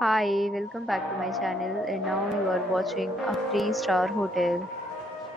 Hi, welcome back to my channel and now you are watching a 3-star hotel.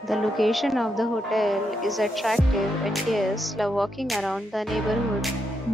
The location of the hotel is attractive and guests love walking around the neighborhood.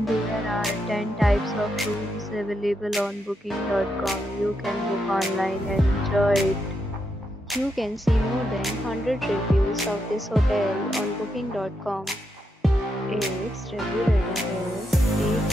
There are 10 types of rooms available on booking.com. You can book online and enjoy it. You can see more than 100 reviews of this hotel on booking.com. Its review rating is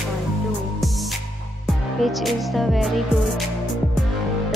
8.2 which is the very good.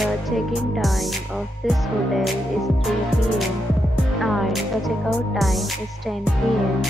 The check-in time of this hotel is 3 pm and the check-out time is 10 pm.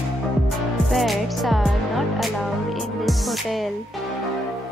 Pets are not allowed in this hotel.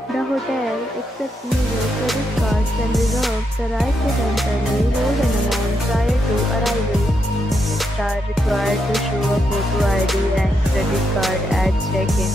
The hotel accepts major credit cards and reserves the right to temporarily hold an amount prior to arrival. Guests are required to show a photo ID and credit card at check-in.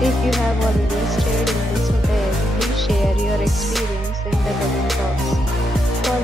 If you have already stayed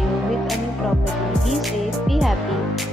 video with a new property. Be safe, be happy.